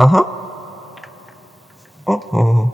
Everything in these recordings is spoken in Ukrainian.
Ага. Ого.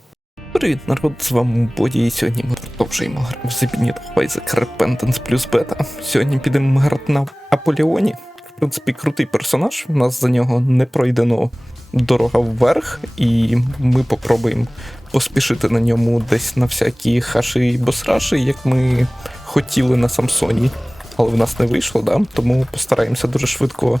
Привіт, народ, з вами Боді, і сьогодні ми продовжуємо грати в Beneath Isaac Repentance плюс бета. Сьогодні підемо грати на Аполіоні. В принципі, крутий персонаж. У нас за нього не пройдено дорога вверх, і ми попробуємо поспішити на ньому десь на всякі хаші і босраші, як ми хотіли на Самсоні. Але в нас не вийшло, да? тому постараємося дуже швидко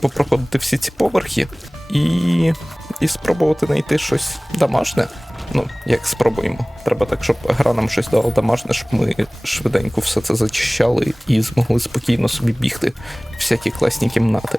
попроходити всі ці поверхи і, і спробувати знайти щось домашнє. Ну, як спробуємо. Треба так, щоб гра нам щось дала домашнє, щоб ми швиденько все це зачищали і змогли спокійно собі бігти всякі класні кімнати.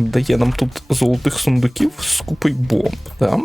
Дає нам тут золотих сундуків з купою бомб. Да?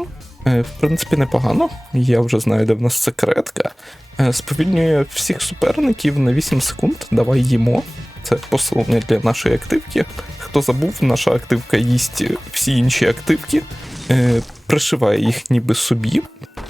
Е, В принципі, непогано. Я вже знаю, де в нас секретка. Е, Сповільнює всіх суперників на 8 секунд. Давай їмо. Це посилення для нашої активки. Хто забув, наша активка їсть всі інші активки, е, пришиває їх ніби собі,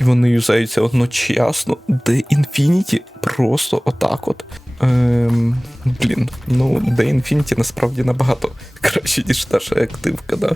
і вони юзаються одночасно, де Infinity просто отак от. Ем, блін, ну де Infinity насправді набагато краще, ніж наша активка, да?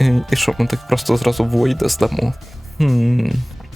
Е, і що, ми так просто зразу Войда здамо? Хм,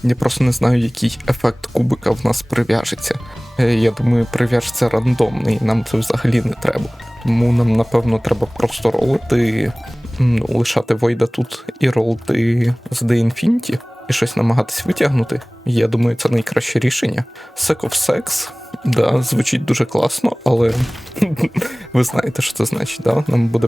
я просто не знаю, який ефект кубика в нас прив'яжеться. Е, Я думаю, прив'яжеться рандомний, нам це взагалі не треба. Тому нам, напевно, треба просто ролити, м, лишати Войда тут і ролити з The Infinity, і щось намагатись витягнути. Я думаю, це найкраще рішення. Sec of Sex, да, звучить дуже класно, але ви знаєте, що це значить, да? Нам буде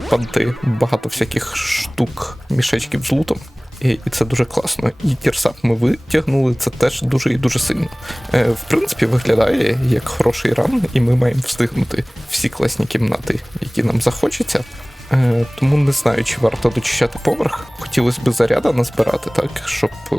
падати багато всяких штук, мішечків з лутом. І, це дуже класно. І тірсап ми витягнули це теж дуже і дуже сильно. Е, в принципі, виглядає як хороший ран, і ми маємо встигнути всі класні кімнати, які нам захочеться. Е, тому не знаю, чи варто дочищати поверх. Хотілося б заряда назбирати, так, щоб е,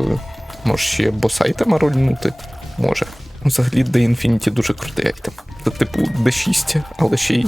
може ще босайтема рольнути. Може. Взагалі The Infinity дуже крутий айтем. Це типу D6, але ще й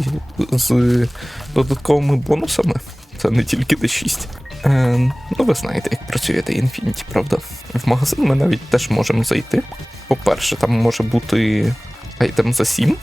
з додатковими бонусами. Це не тільки D6. Е, ну, ви знаєте, як працює The Infinity, правда? В магазин ми навіть теж можемо зайти. По-перше, там може бути айтем за 7,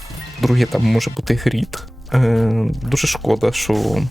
друге, там може бути грід. Е, дуже шкода, що.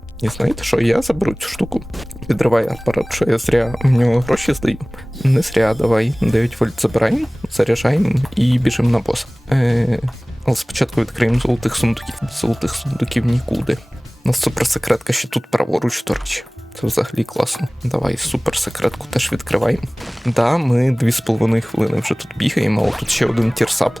І знаєте, що я заберу цю штуку, підриваю апарат, що я зря в нього гроші здаю. Не зря, давай 9 вольт забираємо, заряджаємо і біжимо на бос. Е, але спочатку відкриємо золотих сундуків. Золотих сундуків нікуди. У нас суперсекретка ще тут праворуч, до речі. Це взагалі класно. Давай суперсекретку теж відкриваємо. Да, ми 2,5 хвилини вже тут бігаємо, але тут ще один тірсап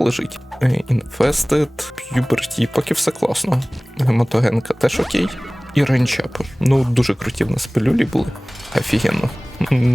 лежить. Е, Infested, Puberty, поки все класно. Гематогенка теж окей. І ренчапи. Ну, дуже круті в нас пилюлі були. Офігенно.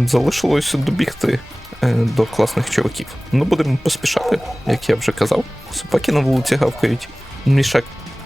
Залишилося добігти е, до класних чуваків. Ну, будемо поспішати, як я вже казав. Собаки на вулиці гавкають.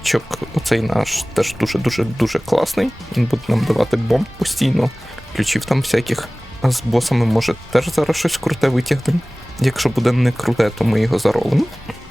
Мішачок, оцей наш теж дуже-дуже дуже класний. Він буде нам давати бомб постійно, ключів там всяких. А з босами може теж зараз щось круте витягнемо. Якщо буде не круте, то ми його заролимо.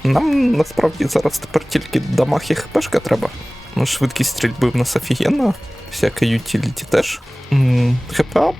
Нам насправді зараз тепер тільки дамаг і хпшка треба. Ну, швидкість стрільби в нас офігенна, всяка ютіліті теж. Хп-ап,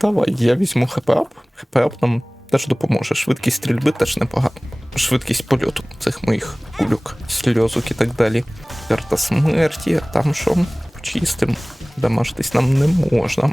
давай, я візьму хп-ап. Хп-ап нам теж допоможе. Швидкість стрільби теж непогано. Швидкість польоту цих моїх кульок, сльозок і так далі. Карта смерті, а там що? Почистим. Дамажитись нам не можна.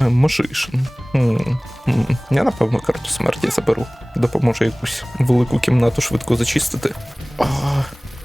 Е, Можишин. Я напевно карту смерті заберу. Допоможе якусь велику кімнату швидко зачистити.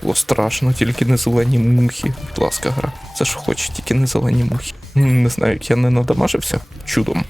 Було страшно, тільки не зелені мухи. Будь ласка, гра. Це ж хоче, тільки не зелені мухи. Не знаю, як я не надамажився чудом.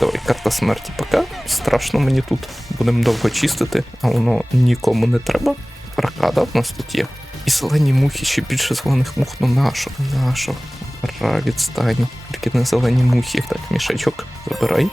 Давай, карта смерті пока. Страшно мені тут. Будемо довго чистити, а воно нікому не треба. Аркада в нас тут є. І зелені мухи, ще більше зелених мух, ну нащо? Нащо? Гра відстань. Тільки не зелені мухи. Так, мішечок, забирай.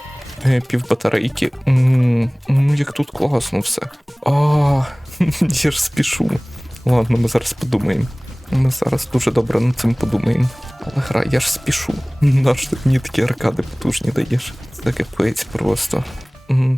Е, Пів батарейки. М, м, Як тут класно все. А, я ж спішу. Ладно, ми зараз подумаємо. Ми зараз дуже добре над цим подумаємо. Але гра, я ж спішу. Наш ти мені такі аркади потужні даєш. Це капець просто.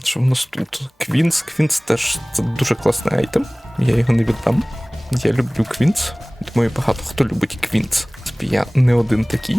Що в нас тут? Квінс. Квінс теж це дуже класний айтем. Я його не віддам. Я люблю Квінс. Думаю, багато хто любить Квінс. В я не один такий.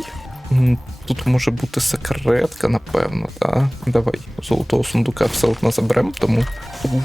Тут може бути секретка, напевно, так? Давай, золотого сундука все одно заберемо, тому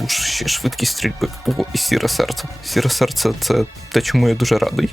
ще швидкість стрільби. О, і сіре серце. Сіре серце це те, чому я дуже радий.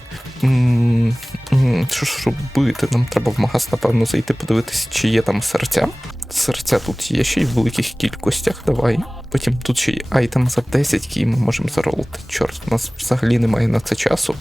Що ж робити? Нам треба в магаз, напевно, зайти подивитися, чи є там серця. Серця тут є ще й в великих кількостях. Давай. Потім тут ще й айтем за 10, який ми можемо заролити. Чорт, у нас взагалі немає на це часу.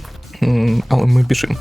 Але ми біжимо.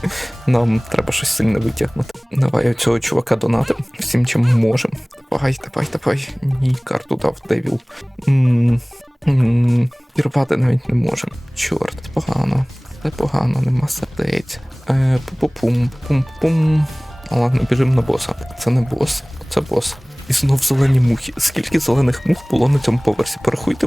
Нам треба щось сильне витягнути. Давай оцього чувака донатим всім, чим можемо. Давай, давай, давай. Ні, карту дав Девіл. М, м, І рвати навіть не можемо. Чорт, погано. Це погано, нема сердець. Е, пум пум пум Ладно, біжимо на боса. Це не бос, це бос. І знов зелені мухи. Скільки зелених мух було на цьому поверсі? Порахуйте,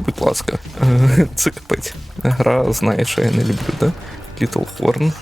будь ласка. Е, Це капець. Гра знає, що я не люблю, да? Little Horn.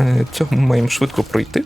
Е, Цього ми маємо швидко пройти.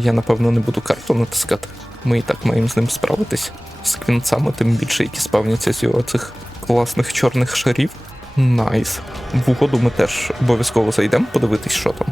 Я, напевно, не буду карту натискати. Ми і так маємо з ним справитись. З квінцами, тим більше, які спавняться з його цих класних чорних шарів. Найс. В угоду ми теж обов'язково зайдемо подивитись, що там.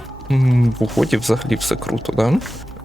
В угоді взагалі все круто, да?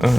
Е,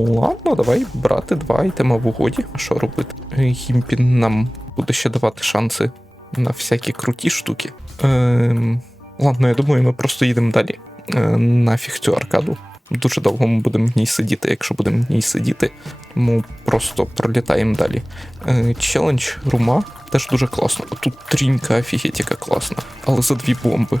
ладно, давай брати два айтема в угоді. А що робити? Гімпін нам буде ще давати шанси на всякі круті штуки. Е, ладно, я думаю, ми просто їдемо далі. Е, нафіг цю аркаду. Дуже довго ми будемо в ній сидіти, якщо будемо в ній сидіти. Тому просто пролітаємо далі. Е, челендж рума теж дуже класно. Тут трінька офігеть, яка класна. Але за дві бомби.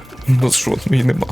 У нас жодної нема.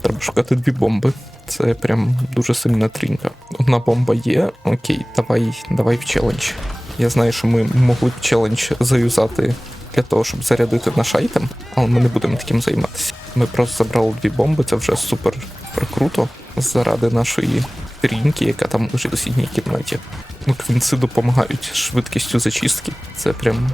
Треба шукати дві бомби. Це прям дуже сильна трінька. Одна бомба є. Окей, давай, давай в челендж. Я знаю, що ми могли б челендж заюзати для того, щоб зарядити наш айтем, але ми не будемо таким займатися. Ми просто забрали дві бомби, це вже супер супер. Заради нашої тріньки, яка там лежить у сусідній кімнаті. Ну, квінці допомагають швидкістю зачистки. Це прям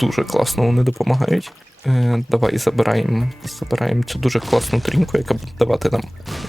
дуже класно, вони допомагають. Е, давай забираємо, забираємо цю дуже класну тріньку, яка буде давати нам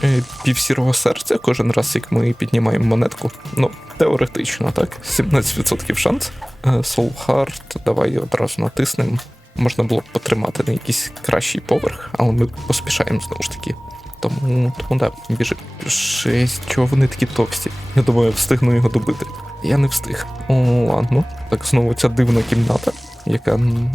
е, півсірого серця кожен раз, як ми піднімаємо монетку. Ну, теоретично, так? 17% шанс. Е, Soul Heart, давай одразу натиснемо. Можна було б потримати на якийсь кращий поверх, але ми поспішаємо знову ж таки. Тому, тому да, біжи. Шесть, чого вони такі товсті? Я думаю, я встигну його добити. Я не встиг. О, ладно. Так знову ця дивна кімната, яка н-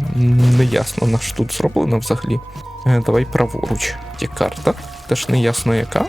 не ясно на що тут зроблена взагалі. Е, давай праворуч. Є карта. Теж не ясно яка.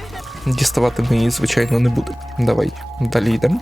Діставати ми її, звичайно, не будемо. Давай, далі йдемо.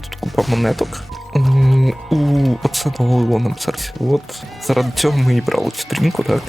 Тут купа монеток. У, оце налило нам серце. От заради цього ми і брали цю стрімку, так?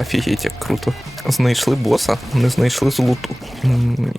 Офігеть, як круто. Знайшли боса, не знайшли золоту.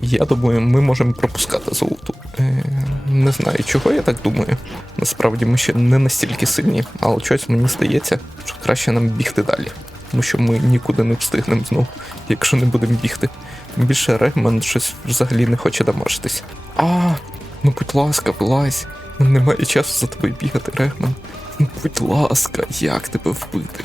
Я думаю, ми можемо пропускати золоту. Е, Не знаю, чого я так думаю. Насправді ми ще не настільки сильні, але щось мені здається, що краще нам бігти далі. Тому що ми нікуди не встигнемо знову, якщо не будемо бігти. Більше Регман щось взагалі не хоче дамажитись. А, ну будь ласка, вилазь. Немає часу за тобою бігати, Регман. Будь ласка, як тебе вбити?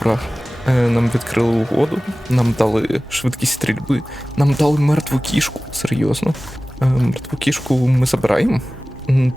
Ура. Е, Нам відкрили угоду, нам дали швидкість стрільби, нам дали мертву кішку. Серйозно. Е, Мертву кішку ми забираємо.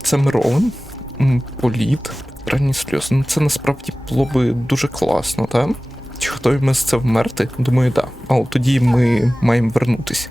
Це ми робимо. Політ, ранні сльози. Це насправді було би дуже класно, так? Чи готові ми з це вмерти? Думаю, так. Да. Але тоді ми маємо вернутись.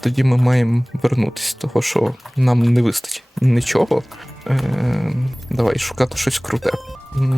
Тоді ми маємо вернутись, того що нам не вистачить нічого. Е, давай шукати щось круте.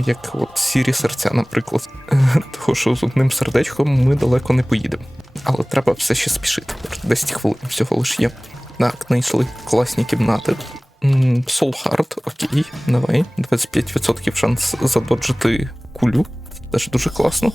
Як от сірі серця, наприклад. Е, того, що з одним сердечком ми далеко не поїдемо. Але треба все ще спішити. 10 хвилин всього лиш є. Так, знайшли класні кімнати. Heart, окей, давай. 25% шанс задоджити кулю. Теж дуже класно.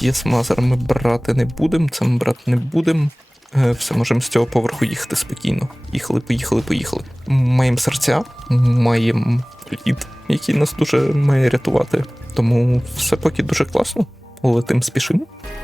Єс Мазер ми брати не будемо, це ми брати не будемо. Е, Все, можемо з цього поверху їхати спокійно. Їхали, поїхали, поїхали. Маємо серця, маємо лід, який нас дуже має рятувати. Тому все поки дуже класно. Летим спішимо.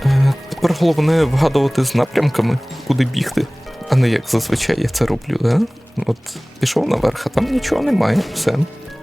Е, Тепер головне вгадувати з напрямками, куди бігти, а не як зазвичай я це роблю, да? От пішов наверх, а там нічого немає, все.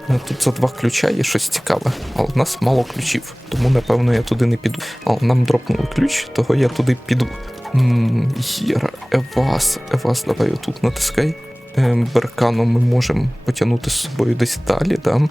Е, Тут за два ключа є щось цікаве, але в нас мало ключів, тому напевно я туди не піду. Але нам дропнули ключ, того я туди піду. Єра, Евас, Евас, давай отут натискай. Беркану ми можемо потягнути з собою десь далі, да?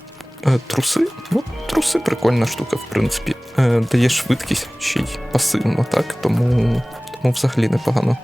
Е, Труси? Ну, труси прикольна штука, в принципі. Е, Дає швидкість ще й пасивно, так? Тому, тому взагалі непогано.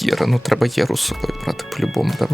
Єра, ну треба Єру з собою брати по-любому, да?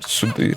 Сюди.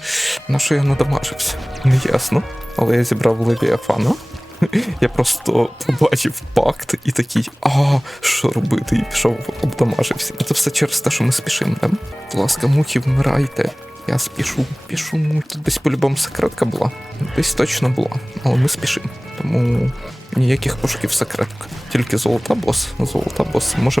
На що я надамажився? Не ясно. Але я зібрав Левіафана. Я просто побачив пакт і такий, а що робити? І пішов обдамажився. Це все через те, що ми спішимо, да? Будь ласка, мухи, вмирайте. Я спішу, пішу. Тут десь по-любому секретка була. Десь точно була, але ми спішимо. Тому ніяких пошуків секреток. Тільки золота бос. Золота бос. Може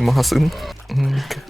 магазин?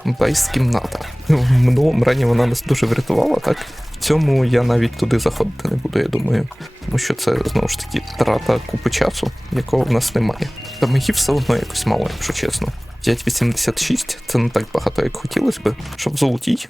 Бейс кімната. В минулому рані вона нас дуже врятувала, так? В цьому я навіть туди заходити не буду, я думаю. Тому що це знову ж таки трата купи часу, якого в нас немає. Та мені все одно якось мало, якщо чесно. 5,86 це не так багато, як хотілося би. Щоб золотій.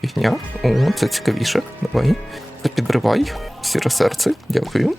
Фігня. О, це цікавіше. Давай. Та підривай. Сіре серце, дякую.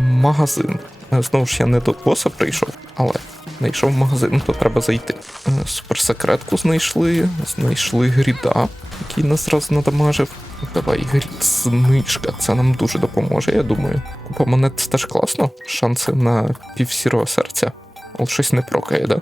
Магазин. Знову ж я не до боса прийшов, але знайшов магазин, то треба зайти. Е, Суперсекретку знайшли, знайшли гріда, який нас раз надамажив. Давай, грід, знижка. Це нам дуже допоможе, я думаю. Купа монет це теж класно. Шанси на півсірого серця. Але щось не прокає, да?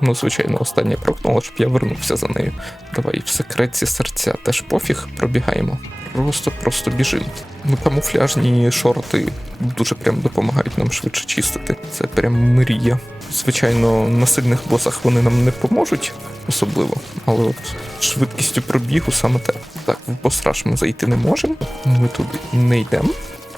Ну, звичайно, останнє прокнуло, щоб я вернувся за нею. Давай, в секретці серця теж пофіг, пробігаємо. Просто просто біжимо. Ну, камуфляжні шорти дуже прям допомагають нам швидше чистити. Це прям мрія. Звичайно, на сильних босах вони нам не поможуть особливо, але от швидкістю пробігу саме те. Так, в босраж ми зайти не можемо. Ми туди не йдемо.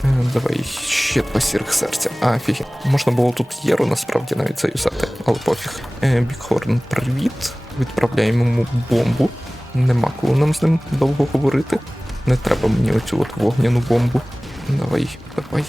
Е, Давай ще два сірих серця. А, фігі. Можна було тут Єру насправді навіть заюзати, але пофіг. Е, Бікхорн, привіт. Відправляємо йому бомбу. Нема коли нам з ним довго говорити. Не треба мені оцю от вогняну бомбу. Давай, давай.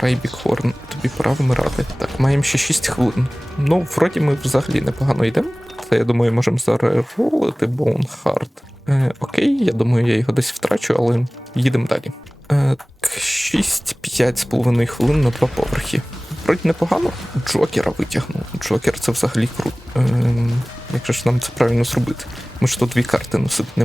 Рай Бікхорн, тобі пора вмирати. Так, маємо ще 6 хвилин. Ну, вроді ми взагалі непогано йдемо. Це я думаю, можемо зареролити Боунхард. Е, окей, я думаю, я його десь втрачу, але їдемо далі. Е, 6-5 з половиною хвилин на два поверхи. Вроді непогано. Джокера витягнув. Джокер це взагалі круто. Ем, як ж нам це правильно зробити? Ми ж тут дві карти носити не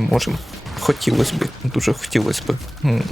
можемо. Хотілося би, дуже хотілося. М,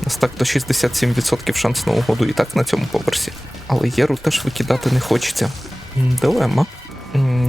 У нас так то 67% шанс на угоду і так на цьому поверсі. Але Єру теж викидати не хочеться. Дилема.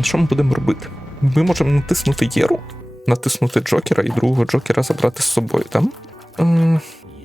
Що ми будемо робити? Ми можемо натиснути Єру, натиснути Джокера і другого Джокера забрати з собою, там?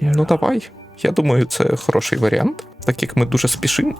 Ну давай. Я думаю, це хороший варіант. Так як ми дуже спішимо.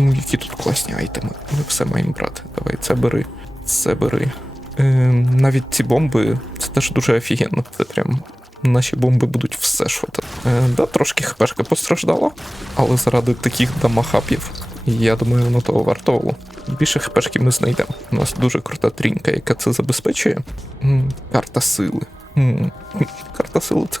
Які тут класні айтеми. Ми все маємо брати. Давай, це бери. Це бери. Ем, навіть ці бомби, це теж дуже офігенно. Це прям наші бомби будуть все швидко. Е, да, трошки хпшка постраждала, але заради таких дамахапів, я думаю, воно того вартовало. Більше хпшки ми знайдемо. У нас дуже крута трінка, яка це забезпечує. М, Карта сили. М, Карта сили це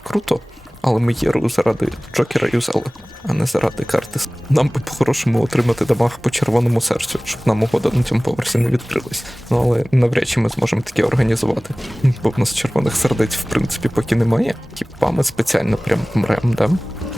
круто. Але ми Єру заради Джокера юзали, а не заради карти. Нам би по-хорошому отримати дамаг по червоному серцю, щоб нам угода на цьому поверсі не відкрилась. Ну але навряд чи ми зможемо таке організувати. Бо в нас червоних сердець, в принципі, поки немає. Хіба ми спеціально прям мрем, да?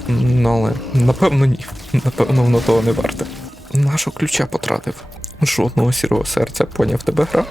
Ну але напевно ні. Напевно, воно того не варте. Нашого ключа потратив. Жодного сірого серця, поняв тебе гра.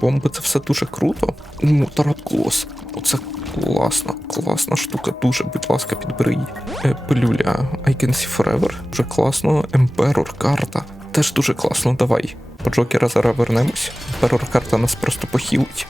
Бомби це все дуже круто. О, Тараткос. Оце класна, класна штука. Дуже, будь ласка, підбери її. Е, Пилюля I can see forever. Дуже класно. Emperor карта. Теж дуже класно, давай. По Джокера зараз вернемось. Emperor карта нас просто похилить.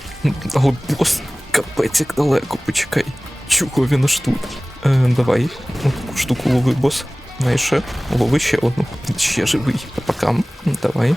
Але бос, капець як далеко, почекай. Чого він аж тут? Е, давай. Таку штуку лови, бос. Знаєш, ще? лови ще одну. Ще живий. Папакам. Давай.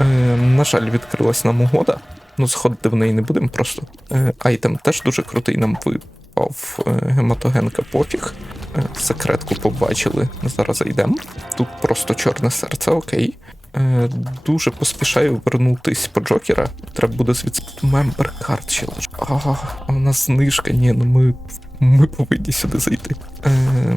Е, на жаль, відкрилась нам угода. Ну, заходити в неї не будемо просто. Е, айтем теж дуже крутий нам випав. Е, гематогенка пофіг. Е, секретку побачили. Зараз зайдемо. Тут просто чорне серце, окей. Е, дуже поспішаю вернутись по Джокера. Треба буде звідси мембер карт ще лише. А, а в нас знижка. Ні, ну ми, ми повинні сюди зайти. Е,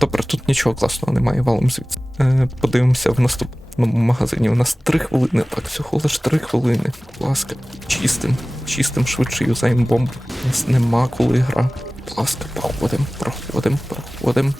добре, тут нічого класного немає, валом звідси. Е, подивимося в наступному магазині. У нас три хвилини, так, всього лиш три хвилини. Будь ласка, чистим, чистим швидше юзаємо бомбу. У нас нема коли гра. Будь ласка, проходимо, проходимо, проходимо.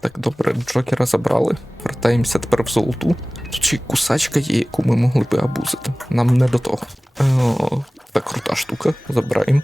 Так, добре, Джокера забрали. Вертаємося тепер в золоту. Тут ще й кусачка є, яку ми могли би абузити. Нам не до того. О, так крута штука, забираємо.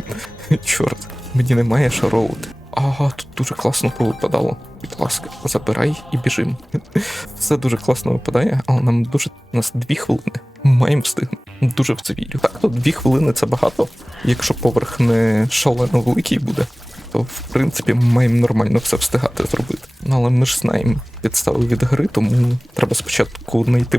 Чорт, мені немає що ролити. Ага, тут дуже класно повипадало. Будь ласка, забирай і біжим. Все дуже класно випадає, але нам дуже у нас дві хвилини. Маємо встигнути. Дуже в це вірю. Так, то дві хвилини це багато. Якщо поверх не шалено великий буде, то в принципі ми маємо нормально все встигати зробити. Ну але ми ж знаємо підстави від гри, тому треба спочатку знайти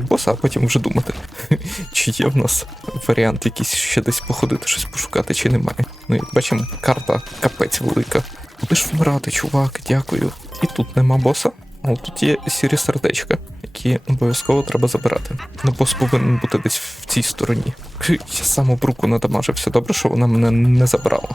боса, а потім вже думати, чи є в нас варіант якийсь ще десь походити, щось пошукати, чи немає. Ну як бачимо, карта капець велика. Будеш вмирати, чувак, дякую. І тут нема боса. Але тут є сірі сердечка, які обов'язково треба забирати. Ну, бос повинен бути десь в цій стороні. Я сам об руку надамажився. Добре, що вона мене не забрала.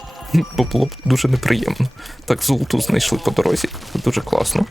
Бо було б дуже неприємно. Так, золоту знайшли по дорозі. Дуже класно.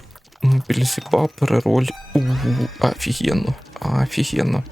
М, Більзіба, перероль. У, офігенно. Офігенно.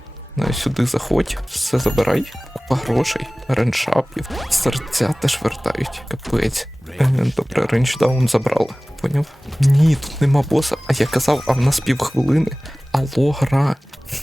Сюди заходь, все забирай. Грошей, реншапів, серця теж вертають. Капець. Е, Добре, рейндждаун забрали. Поняв? Ні, тут нема боса. А я казав, а в нас півхвилини. Алло, гра.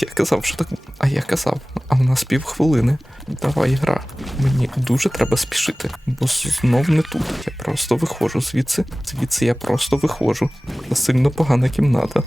я казав, що так. А я казав, а в нас півхвилини. Давай гра. Мені дуже треба спішити, бо знов не тут. Я просто виходжу звідси. Звідси я просто виходжу. Це сильно погана кімната.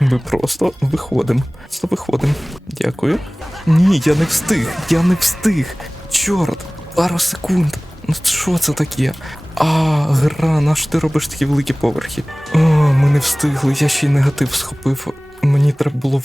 Ми просто виходимо. Просто виходимо. Дякую. Ні, я не встиг. Я не встиг. Чорт, пару секунд. Ну що це таке? А, гра, на що ти робиш такі великі поверхи? О, ми не встигли, я ще й негатив схопив. Мені треба було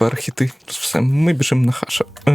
вверх іти. Все, ми біжимо на хаша. Е,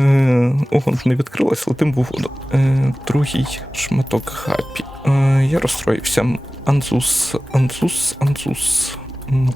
ого, не відкрилась, летим в воду. Е, другий шматок хапі. Е, я розстроївся. Анзус, анзус, анзус.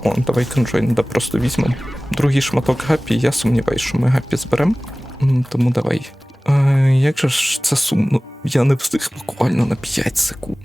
О, давай конжойн, да просто візьмемо. Другий шматок гапі, я сумніваюся, що ми гапі зберемо. Тому давай. Е, як же ж це сумно? Я не встиг буквально на 5 секунд.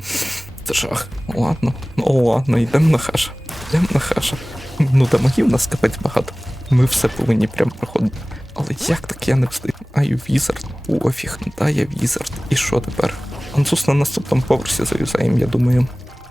Це жах. Ладно, ну ладно, йдемо на хаша. Йдемо на хаша. Ну дамагів у нас капець багато. Ми все повинні прям проходити. Але як так я не встиг? Аю візард. Пофіг, да, я візард. І що тепер? Ансус на наступному поверсі заюзаємо, я думаю.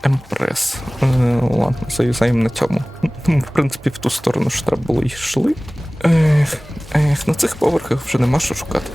Емпрес. Е, ладно, заюзаємо на цьому. В принципі, в ту сторону що треба було йшли. Ех, ех, на цих поверхах вже нема що шукати.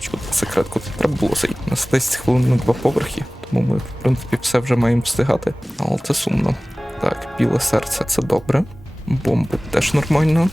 Чудо, секретку тут треба було зайти. У нас 10 хвилин на два поверхи, тому ми, в принципі, все вже маємо встигати. Але це сумно. Так, біле серце це добре. Бомби теж нормально.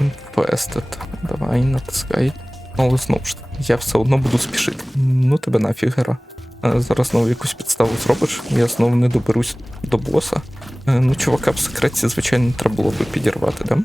Infested. Давай, натискай. Але знову ж я все одно буду спішити. Ну тебе нафіг гра. Е, Зараз знову якусь підставу зробиш, я знову не доберусь до боса. Е, Ну, чувака в секретці, звичайно, треба було би підірвати, да?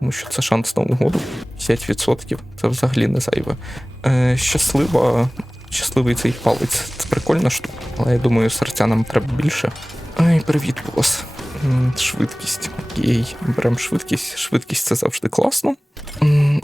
Тому що це шанс на угоду. 5% це взагалі не зайве. Е, щаслива, щасливий цей палець. Це прикольна штука. Але я думаю, серця нам треба більше. Ай, привіт, бос. Швидкість. Окей, беремо швидкість. Швидкість це завжди класно.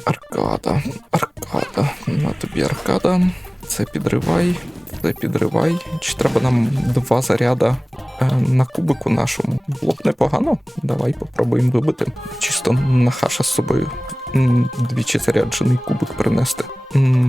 Аркада. Аркада. На тобі аркада. Це підривай. Це підривай. Чи треба нам два заряда е, на кубику нашому? Було б непогано. Давай попробуємо вибити. Чисто на хаша з собою. Двічі заряджений кубик принести.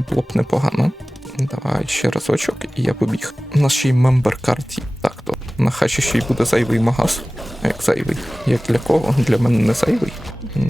Було б непогано. Давай ще разочок, і я побіг. У нас ще й мембер карті. Так, то на хаші ще й буде зайвий магаз. Як зайвий? Як для кого? Для мене не зайвий.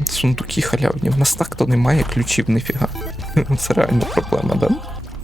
Сундуки халявні. В нас так то немає ключів ніфіга. Це реальна проблема, да?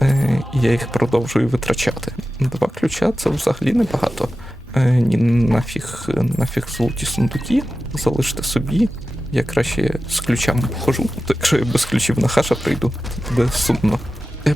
Е, я їх продовжую витрачати. Два ключа це взагалі небагато. Е, ні, нафіг, нафіг золоті сундуки, залиште собі. Я краще з ключами походжу. То якщо я без ключів на хаша прийду, то буде сумно. Де?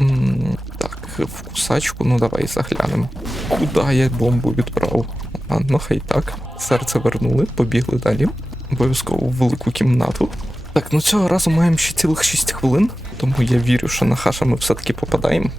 М, Так, в кусачку, ну давай заглянемо. Куда я бомбу відправив? А, ну хай так. Серце вернули, побігли далі. Обов'язково в велику кімнату. Так, ну цього разу маємо ще цілих 6 хвилин, тому я вірю, що на хаша ми все-таки попадаємо.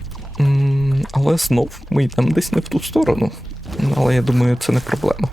Але знов ми йдемо десь не в ту сторону. Ну, Але я думаю, це не проблема.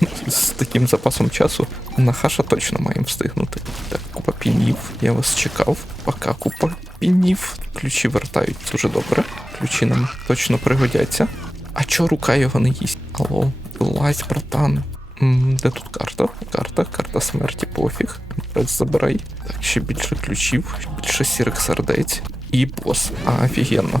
З таким запасом часу на хаша точно маємо встигнути. Так, купа пінів, я вас чекав. Пока купа пінів. Ключі вертають дуже добре. Ключі нам точно пригодяться. А чо рука його не їсть? Алло, вилазь, братан. Де тут карта? Карта, карта смерті, пофіг. Забирай. Так, ще більше ключів, більше сірих сердець. І бос. А, офігенно.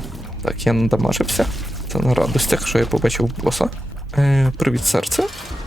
Так, я надамажився. Це на радостях, що я побачив боса. Е, привіт, серце.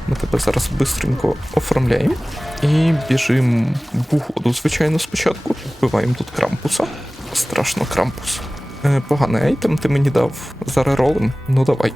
Ми тебе зараз бистренько оформляємо. І біжимо в угоду, звичайно, спочатку. Вбиваємо тут крампуса. Страшно крампус. Е, поганий айтем ти мені дав за реролем. Ну давай,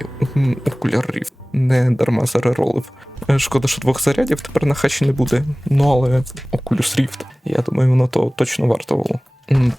окуляр ріфт. Не дарма зареролив. Е, Шкода, що двох зарядів тепер на хаші не буде. Ну але Oculus Rift, я думаю, воно то точно вартувало.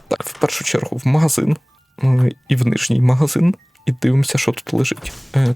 Так, в першу чергу в магазин е, і в нижній магазин. І дивимося, що тут лежить.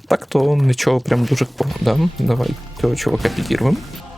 Так, то нічого прям дуже такого, да? Давай цього чувака підірвемо.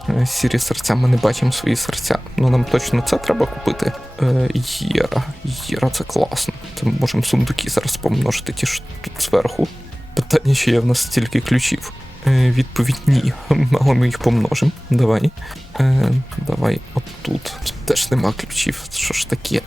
Е, Сірі серця, ми не бачимо свої серця. Ну нам точно це треба купити. Е, Єра. Єра, це класно. Це ми можемо сундуки зараз помножити ті ж тут зверху. Питання, чи є в нас стільки ключів. Е, відповідь ні. Але ми їх помножимо. Давай. Давай отут. Тут теж нема ключів. Що ж таке?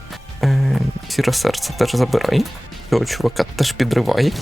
Сіре серце теж забирай. Цього чувака теж підривай.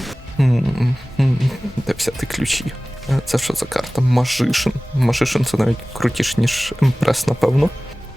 Де взяти ключі? Е, Це що за карта? Мажишин. Мажишин це навіть крутіш, ніж Емпрес, напевно.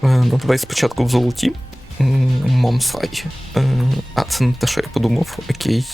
Е, Ну, давай спочатку в золоті. М, Мамсай. Е, А, це не те, що я подумав. Окей.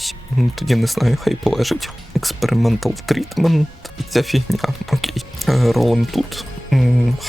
Тоді не знаю, хай полежить. Treatment. І ця фігня. Окей. Е, тут.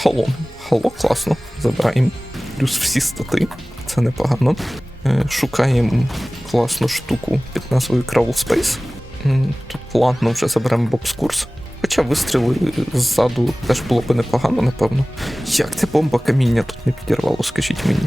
Хало. Хало, класно. Забираємо. Плюс всі стати. Це непогано. Шукаємо класну штуку під назвою Crawl Space. Тут ладно, вже заберемо бокс-курс. Хоча вистріли ззаду теж було би непогано, напевно. Як ця бомба каміння тут не підірвало, скажіть мені.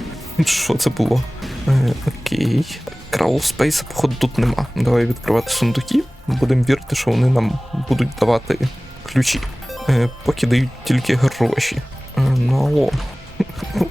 Що це було? Е, окей. Краул спейса, походу, тут нема. Давай відкривати сундуки. Будемо вірити, що вони нам будуть давати ключі. Е, поки дають тільки гроші. Е, ну алло.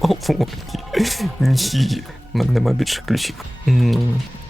Алло. Ні. У мене нема більше ключів.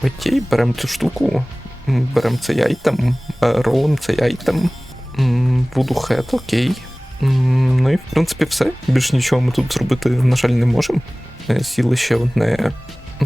Окей, беремо цю штуку. Беремо цей айтем. Ролим цей айтем. М, Вуду хет, окей. Ну і в принципі все. Більш нічого ми тут зробити, на жаль, не можемо. Е, Сіли ще одне.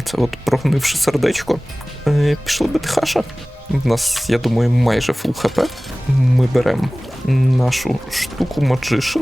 Це от прогнивши сердечко. Е, Пішли бити хаша. В нас, я думаю, майже фул хп. Ми беремо нашу штуку Magician,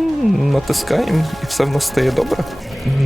натискаємо, і все в нас стає добре.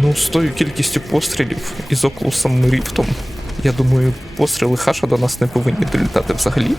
Ну, з тою кількістю пострілів із Окулусом Ріфтом, я думаю, постріли хаша до нас не повинні долітати взагалі.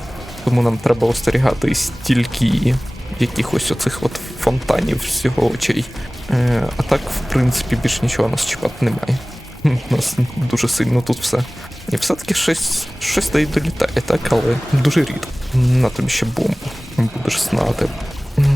Тому нам треба остерігати стільки якихось оцих от фонтанів з його очей. Е, а так, в принципі, більш нічого нас чіпати немає. У нас дуже сильно тут все. І все-таки щось, щось та й долітає, так, але дуже рідко. На тобі ще бомбу. Будеш знати.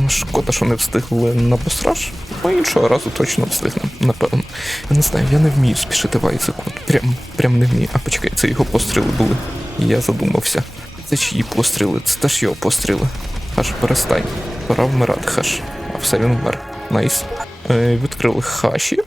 Шкода, що не встигли на босраж. Ну, іншого разу точно встигнемо, напевно. Я не знаю, я не вмію спішити в Прям, прям не вмію. А почекай, це його постріли були. Я задумався. Це чиї постріли? Це теж його постріли. Хаш, перестань. Пора вмирати, хаш. А все він вмер. Найс. Е, відкрили хаші.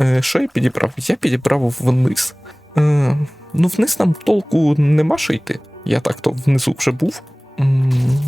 Е, що я підібрав? Я підібрав вниз. Е, ну, вниз нам толку нема що йти. Я так-то внизу вже був.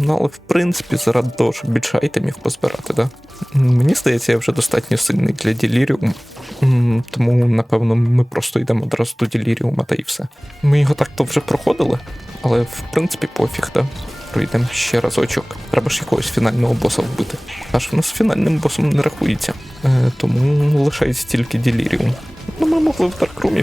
Ну, але в принципі, заради того, щоб більше айтемів позбирати, да? Мені здається, я вже достатньо сильний для Деліріум. М, Тому, напевно, ми просто йдемо одразу до Деліріума та і все. Ми його так-то вже проходили, але в принципі пофіг, да? Пройдемо ще разочок. Треба ж якогось фінального боса вбити. Аж в нас фінальним босом не рахується. Е, тому лишається тільки Деліріум. Ну, ми могли в Даркрумі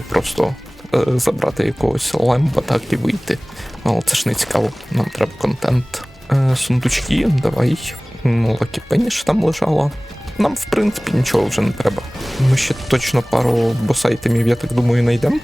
просто е, забрати якогось лемба так і вийти. Але це ж не цікаво, нам треба контент. Е, сундучки, давай. Ну, Лакі Пеніш там лежала. Нам, в принципі, нічого вже не треба. Ми ще точно пару босайтемів, я так думаю, знайдемо.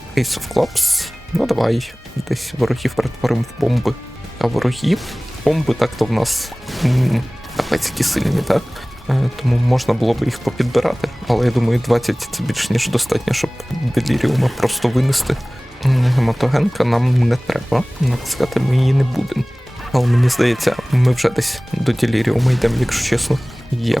Ace of Clubs. Ну давай. Десь ворогів перетворимо в бомби. А ворогів, бомби так-то в нас м, капець які сильні, так? Е, Тому можна було б їх попідбирати. Але я думаю, 20 це більш ніж достатньо, щоб деліріума просто винести. Гематогенка нам не треба. Натискати ми її не будемо. Але мені здається, ми вже десь до деліріума йдемо, якщо чесно. Я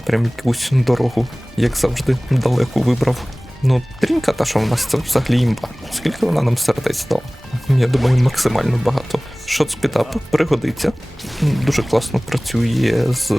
прям якусь дорогу, як завжди, далеко вибрав. Ну, трінька та, що в нас це взагалі імба. Скільки вона нам сердець дала? Я думаю, максимально багато. Шот спітап пригодиться. Дуже класно працює з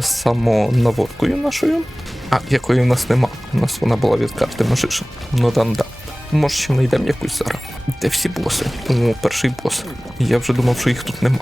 самонаводкою нашою. А, якої в нас нема. У нас вона була від карти Мажишин. Ну там да. Може, ще знайдемо якусь зараз. Де всі боси? О, перший бос. Я вже думав, що їх тут нема.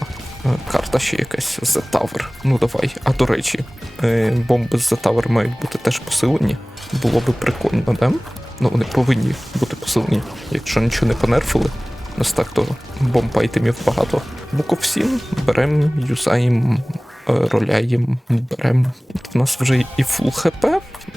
Карта ще якась The Tower. Ну давай. А до речі, е, бомби з The Tower мають бути теж посилені. Було би прикольно, да? Ну вони повинні бути посилені. Якщо нічого не понерфили, нас так то бомб айтемів багато. Буковсін беремо, юзаємо, е, роляємо, беремо. В нас вже і фул хп.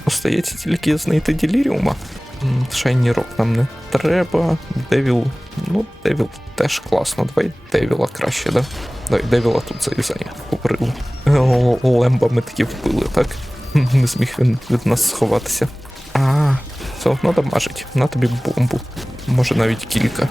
Остається тільки знайти Деліріума. Шайні рок нам не треба. Девіл. Ну, Девіл теж класно. Давай Девіла краще, да? Давай, Девіла тут завізаємо. Говорили. Е, Лембами такі вбили, так? Не зміг він від нас сховатися. А, все одно дамажить. На тобі бомбу. Може навіть кілька.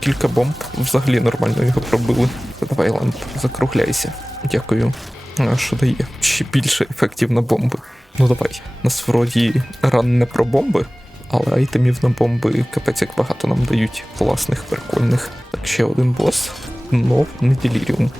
Кілька бомб взагалі нормально його пробили. Давай, Ламп, закругляйся. Дякую. А що дає? Ще більше ефектів бомби. Ну давай. Нас вроді ран не про бомби, але айтемів на бомби капець як багато нам дають класних, прикольних. Так, ще один бос. Знов не деліріум.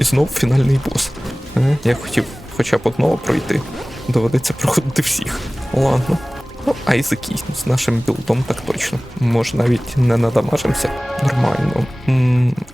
І знов фінальний бос. Е, Я хотів хоча б одного пройти. Доведеться проходити всіх. Ладно. Ну, Айзекі з нашим білдом так точно. Може навіть не надамажимося. Нормально.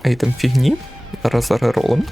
Айтем фігні. Зараз зареролим.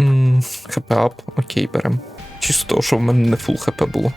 М, ХП ап, окей, берем. Чисто, що в мене не фул хп було.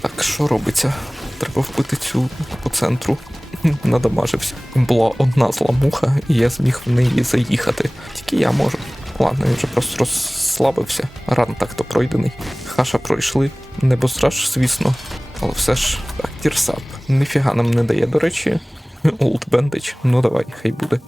Так, що робиться? Треба вбити цю по центру. Надамажився. Була одна зла муха, і я зміг в неї заїхати. Тільки я можу. Ладно, я вже просто розслабився. Ран так-то пройдений. Хаша пройшли. Небостраж, звісно. Але все ж так, тірсап. Ніфіга нам не дає, до речі. Олд бендич. Ну давай, хай буде.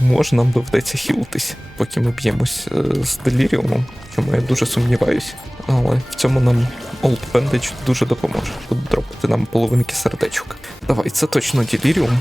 Може, нам доведеться хілитись, поки ми б'ємось е, з деліріумом, чому я дуже сумніваюсь. Але в цьому нам Old Bandage дуже допоможе. Буде дропати нам половинки сердечок. Давай, це точно деліріум.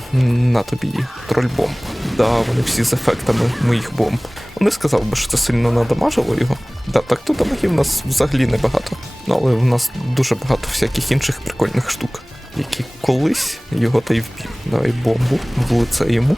На тобі троль бомб. Да, вони всі з ефектами моїх бомб. Не сказав би, що це сильно надамажило його. Да, так то дамагів у нас взагалі небагато. Ну, але в нас дуже багато всяких інших прикольних штук, які колись його та й вб'ють. Давай бомбу в лице йому.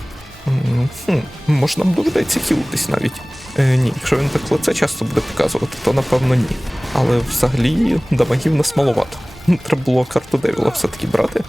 Хм, може нам доведеться хілитись навіть. Е, ні, якщо він так лице часто буде показувати, то напевно ні. Але взагалі дамагів нас маловато. Треба було карту Девіла все-таки брати.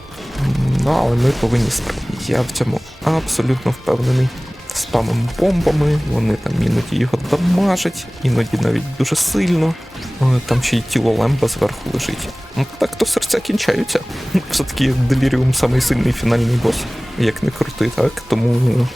Ну, але ми повинні справді. Я в цьому абсолютно впевнений. Спамимо бомбами, вони там іноді його дамажать, іноді навіть дуже сильно. Е, Там ще й тіло Лемба зверху лежить. Ну, так то серця кінчаються. Все-таки Деліріум самий сильний фінальний бос, як не крути, так? Тому,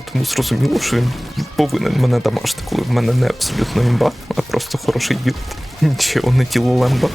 тому зрозуміло, що він повинен мене дамажити, коли в мене не абсолютно імба, а просто хороший білд. Нічого не тіло Лемба.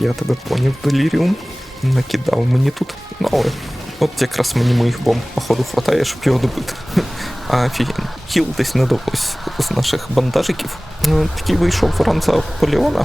Я тебе поняв, Деліріум. Накидав мені тут. Ну, але от якраз мені моїх бомб, походу, хватає, щоб його добити. Офіген. Хіл десь не довелось з наших бандажиків. Ну, Такий вийшов ранца Поліона.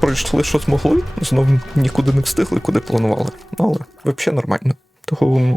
Пройшли, що змогли, знов нікуди не встигли, куди планували. Ну, але взагалі нормально.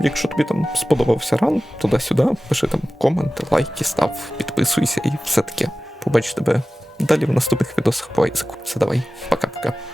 Якщо тобі там сподобався ран, туди-сюди, пиши там коменти, лайки, став, підписуйся і все таке. Побачу тебе далі в наступних відосах по Айзеку. Все давай, пока-пока.